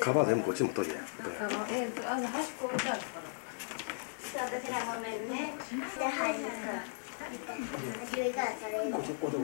カバー全部こっちも取りや。えー、あの端っこ置いてあるから私らごめん。ねで入るから私上からそれ男の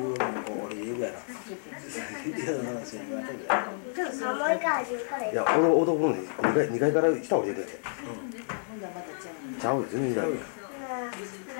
俺英語やな。いや、話に言われてるやん。もう一回味からいや俺男の二階二階から下降りてくれてほんだらまたちゃうちゃうよ全然いないよな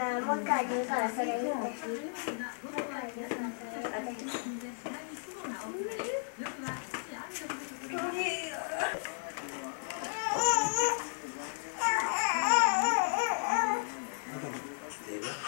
あもう一回味からそれ言って。も回味からそれ言って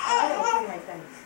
あれ奥に入ったんです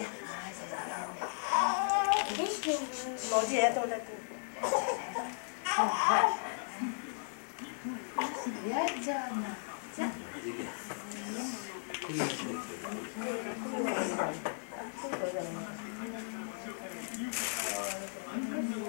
もうじやってもらってやっちゃうなじゃあ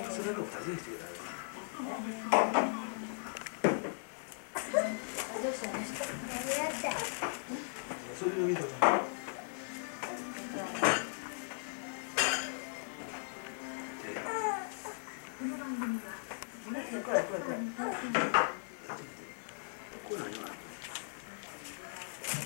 それが二つにしてくれる。ど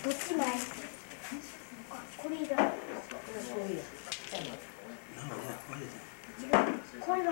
どっち前こ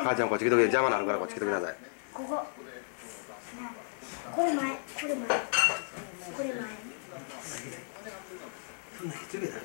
母ちゃんこっち来てくれ邪魔なるからこっち来てください。ここ。これ前。これ前。これ前。そんな必要ないから。